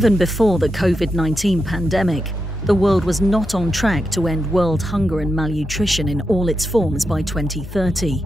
Even before the COVID 19 pandemic, the world was not on track to end world hunger and malnutrition in all its forms by 2030.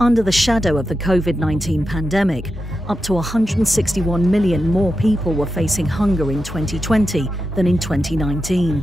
Under the shadow of the COVID 19 pandemic, up to 161 million more people were facing hunger in 2020 than in 2019.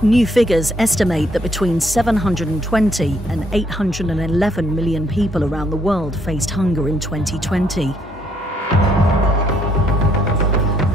New figures estimate that between 720 and 811 million people around the world faced hunger in 2020.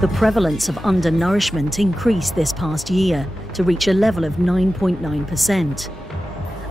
The prevalence of undernourishment increased this past year to reach a level of 9.9%.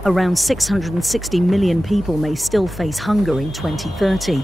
Around 660 million people may still face hunger in 2030,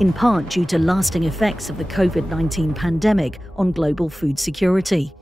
in part due to lasting effects of the COVID 19 pandemic on global food security.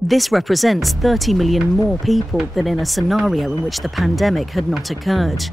This represents 30 million more people than in a scenario in which the pandemic had not occurred.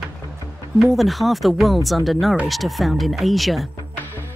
More than half the world's undernourished are found in Asia.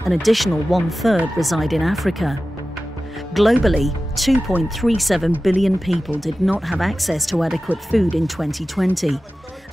An additional one third reside in Africa. Globally, 2.37 billion people did not have access to adequate food in 2020,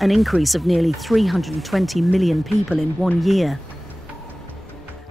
an increase of nearly 320 million people in one year.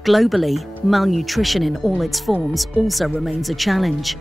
Globally, malnutrition in all its forms also remains a challenge.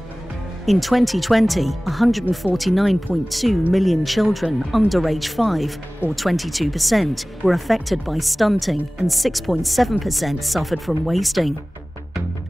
In 2020, 149.2 million children under age 5, or 22%, were affected by stunting and 6.7% suffered from wasting.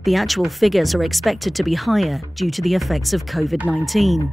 The actual figures are expected to be higher due to the effects of COVID 19.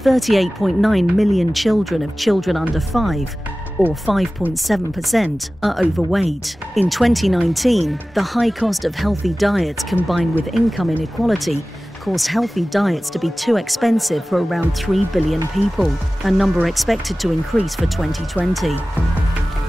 38.9 million children of children under 5 or 5.7%, are overweight. In 2019, the high cost of healthy diets combined with income inequality caused healthy diets to be too expensive for around 3 billion people, a number expected to increase for 2020.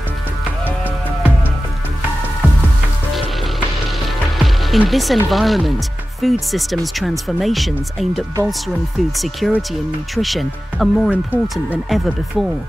In this environment, food systems transformations aimed at bolstering food security and nutrition are more important than ever before.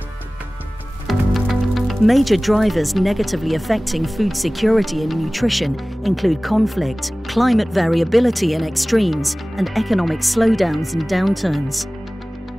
Major drivers negatively affecting food security and nutrition include conflict, climate variability and extremes, and economic slowdowns and downturns.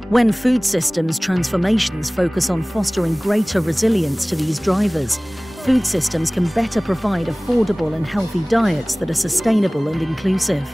When food systems transformations focus on fostering greater resilience to these drivers, food systems can better provide affordable and healthy diets that are sustainable and inclusive.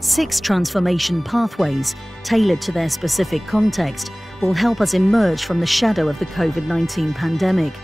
Six transformation pathways, tailored to their specific context, will help us emerge from the shadow of the COVID 19 pandemic.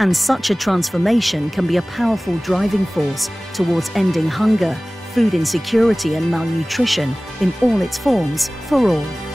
And such a transformation can be a powerful driving force towards ending hunger, food insecurity, and malnutrition in all its forms for all.